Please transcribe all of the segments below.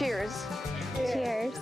Cheers. Cheers.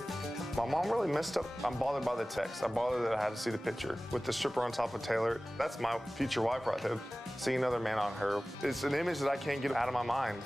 My mom really messed up. I'm bothered by the text. I'm bothered that I had to see the picture with the stripper on top of Taylor. That's my future wife right there. Seeing another man on her. It's an image that I can't get out of my mind.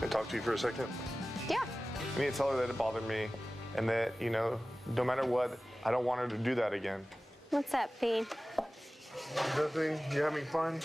Can I talk to you for a second? Yeah. I need to tell her that it bothered me and that, you know, no matter what, I don't want her to do that again. What's up, Fee? Nothing. You having fun?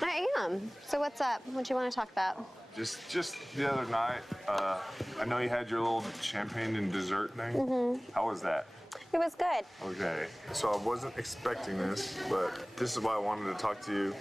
I am. So what's up? What do you want to talk about? Just, just the other night, uh, I know you had your little champagne and dessert thing. How was that? It was good. Okay, so I wasn't expecting this, but this is why I wanted to talk to you.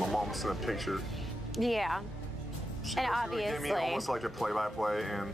My mom sent a picture. Yeah. She And basically gave me almost like a play-by-play, and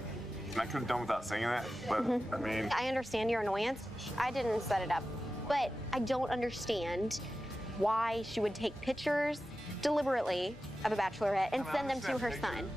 I couldn't have done without saying that. But I mean, I understand your annoyance. I didn't set it up. But I don't understand why she would take pictures deliberately of a bachelorette and I send them to her pictures. son.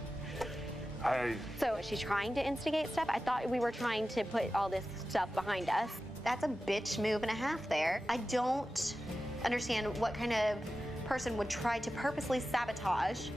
I So is she trying to instigate stuff? I thought we were trying to put all this stuff behind us. That's a bitch move and a half there. I don't understand what kind of person would try to purposely sabotage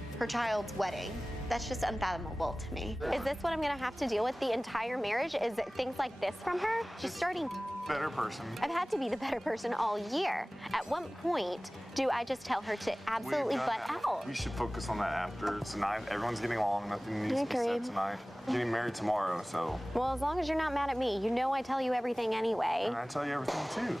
her child's wedding. That's just unfathomable to me. Is this what I'm gonna have to deal with the entire marriage? Is it things like this from her? She's starting. better person. I've had to be the better person all year. At what point do I just tell her to absolutely butt that. out? We should focus on that after tonight. Everyone's getting along. Nothing needs to be said tonight. Getting married tomorrow, so Well, as long as you're not mad at me, you know I tell you everything anyway. and I tell you everything too.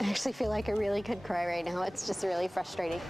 I actually feel like I really could cry right now. It's just really frustrating.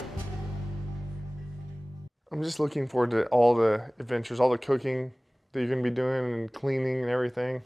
I'm just looking forward to all the adventures, all the cooking that you're gonna be doing and cleaning and everything.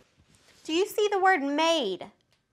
Do you see the word maid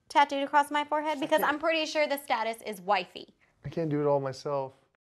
tattooed across my forehead? Because I'm pretty sure the status is wifey. I can't do it all myself.